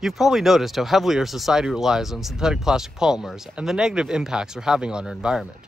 You've probably noticed how heavily our society relies on synthetic plastic polymers and the negative impacts they're having on our environment.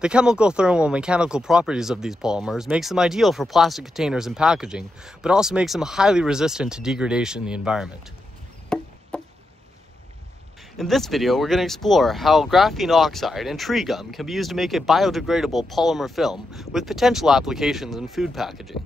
The chemical, thermal, and mechanical properties of these polymers makes them ideal for plastic containers and packaging, but also makes them highly resistant to degradation in the environment. In this video, we're going to explore how graphene oxide and tree gum can be used to make a biodegradable polymer film with potential applications in food packaging.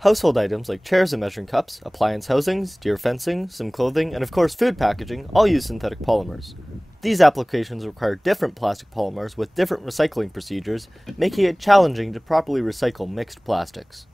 Household items like chairs and measuring cups, appliance housings, deer fencing, some clothing, and of course food packaging all use synthetic polymers. These applications require different plastic polymers with different recycling procedures, making it challenging to properly recycle mixed plastics.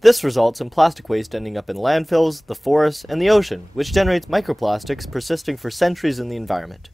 This results in plastic waste ending up in landfills, the forests, and the ocean, which generates microplastics persisting for centuries in the environment.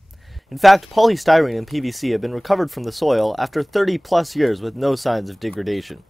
In fact, polystyrene and PVC have been recovered from the soil after 30 plus years with no signs of degradation.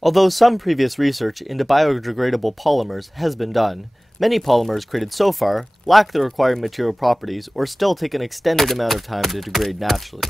Although some previous research into biodegradable polymers has been done, many polymers created so far lack the required material properties or still take an extended amount of time to degrade naturally.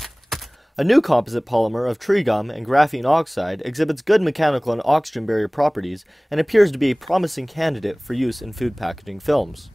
A new composite polymer of tree gum and graphene oxide exhibits good mechanical and oxygen barrier properties and appears to be a promising candidate for use in food packaging films.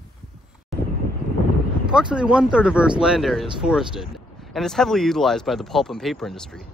Approximately one third of Earth's land area is forested and is heavily utilized by the pulp and paper industry.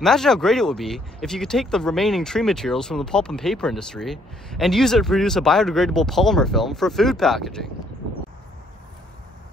Imagine how great it would be if you could take the remaining tree materials from the pulp and paper industry and use it to produce a biodegradable polymer film for food packaging.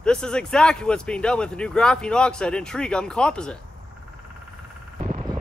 This is exactly what's being done with the new graphene oxide and tree gum composite.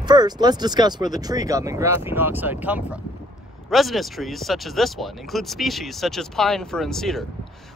First, let's discuss where the tree gum and graphene oxide come from. Resinous trees, such as this one, include species such as pine, fir, and cedar.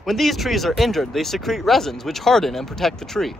When these trees are injured, they secrete resins which harden and protect the tree.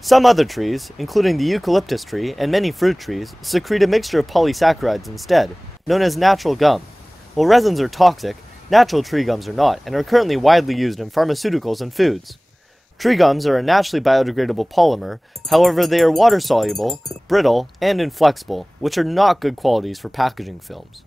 Some other trees, including the eucalyptus tree and many fruit trees, secrete a mixture of polysaccharides instead, known as natural gum. While resins are toxic, natural tree gums are not, and are currently widely used in pharmaceuticals and foods. Tree gums are a naturally biodegradable polymer, however they are water soluble, brittle, and inflexible, which are not good qualities for packaging films.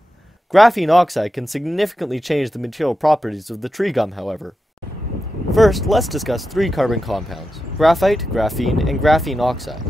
Graphene oxide can significantly change the material properties of the tree gum, however. First, let's discuss three carbon compounds, graphite, graphene, and graphene oxide.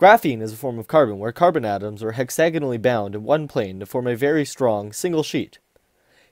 Graphene is a form of carbon where carbon atoms are hexagonally bound in one plane to form a very strong, single sheet.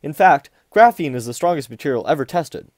In fact, graphene is the strongest material ever tested.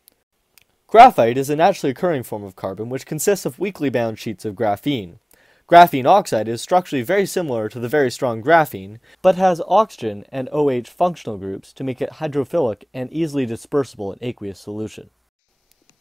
Graphite is a naturally occurring form of carbon which consists of weakly bound sheets of graphene. Graphene oxide is structurally very similar to the very strong graphene, but has oxygen and OH functional groups to make it hydrophilic and easily dispersible in aqueous solution.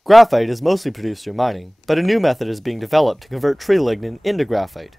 Graphite is mostly produced through mining, but a new method is being developed to convert tree lignin into graphite.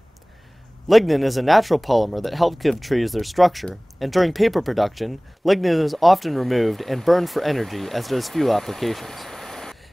Lignin is a natural polymer that helps give trees their structure, and during paper production, lignin is often removed and burned for energy as does fuel applications.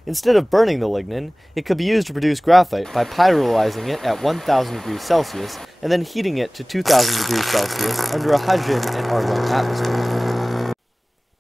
Instead of burning the lignin, it could be used to produce graphite by pyrolyzing it at 1000 degrees Celsius and then heating it to 2000 degrees Celsius under a hydrogen and argon atmosphere.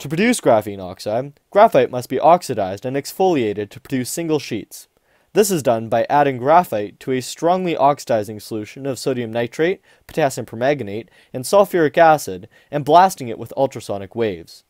To produce graphene oxide, graphite must be oxidized and exfoliated to produce single sheets. This is done by adding graphite to a strongly oxidizing solution of sodium nitrate, potassium permanganate, and sulfuric acid and blasting it with ultrasonic waves.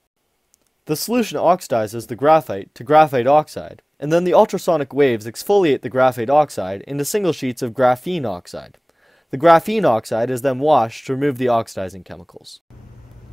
The solution oxidizes the graphite to graphite oxide, and then the ultrasonic waves exfoliate the graphite oxide into single sheets of graphene oxide. The graphene oxide is then washed to remove the oxidizing chemicals.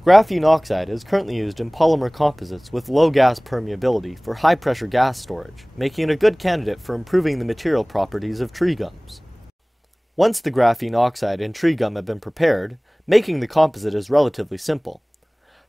Graphene oxide is currently used in polymer composites with low gas permeability for high pressure gas storage, making it a good candidate for improving the material properties of tree gums. Once the graphene oxide and tree gum have been prepared, making the composite is relatively simple.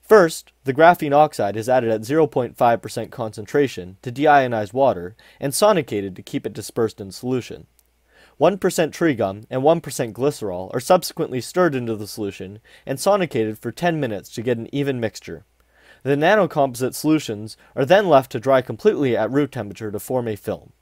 First, the graphene oxide is added at 0.5% concentration to deionize water and sonicated to keep it dispersed in solution. 1% tree gum and 1% glycerol are subsequently stirred into the solution and sonicated for 10 minutes to get an even mixture. The nanocomposite solutions are then left to dry completely at room temperature to form a film.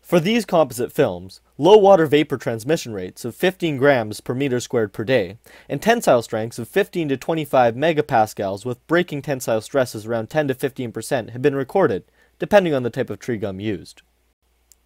For these composite films, low water vapor transmission rates of 15 grams per meter squared per day, and tensile strengths of 15 to 25 megapascals with breaking tensile stresses around 10 to 15% have been recorded, depending on the type of tree gum used.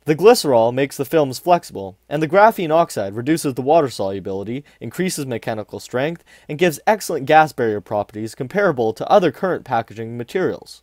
The glycerol makes the films flexible, and the graphene oxide reduces the water solubility, increases mechanical strength, and gives excellent gas barrier properties comparable to other current packaging materials.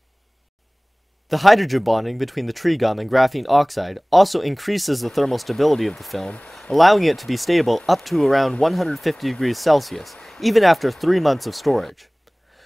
The hydrogen bonding between the tree gum and graphene oxide also increases the thermal stability of the film, allowing it to be stable up to around 150 degrees Celsius, even after 3 months of storage.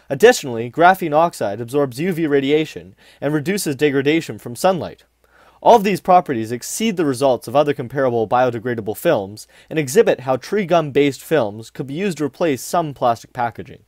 Additionally, graphene oxide absorbs UV radiation and reduces degradation from sunlight. All of these properties exceed the results of other comparable biodegradable films and exhibit how tree gum based films could be used to replace some plastic packaging.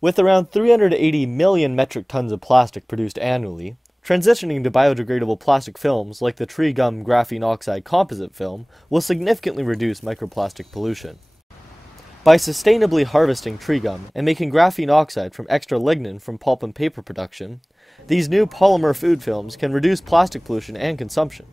With around 380 million metric tons of plastic produced annually, transitioning to biodegradable plastic films like the tree gum graphene oxide composite film will significantly reduce microplastic pollution. By sustainably harvesting tree gum and making graphene oxide from extra lignin from pulp and paper production, these new polymer food films can reduce plastic pollution and consumption.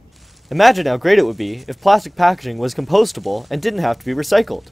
Imagine how great it would be if plastic packaging was compostable and didn't have to be recycled.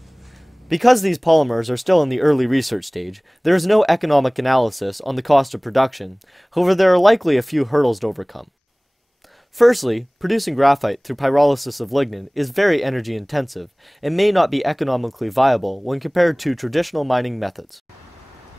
Because these polymers are still in the early research stage, there is no economic analysis on the cost of production, however there are likely a few hurdles to overcome. Firstly, producing graphite through pyrolysis of lignin is very energy intensive and may not be economically viable when compared to traditional mining methods.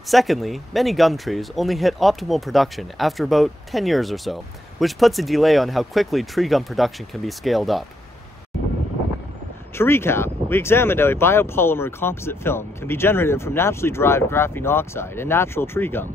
Secondly, many gum trees only hit optimal production after about 10 years or so, which puts a delay on how quickly tree gum production can be scaled up. To recap, we examined how a biopolymer composite film can be generated from naturally derived graphene oxide and natural tree gum.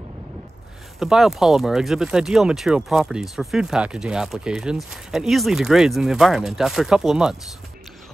The biopolymer exhibits ideal material properties for food packaging applications and easily degrades in the environment after a couple of months.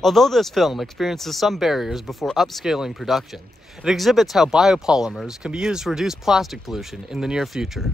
Although this film experiences some barriers before upscaling production, it exhibits how biopolymers can be used to reduce plastic pollution in the near future.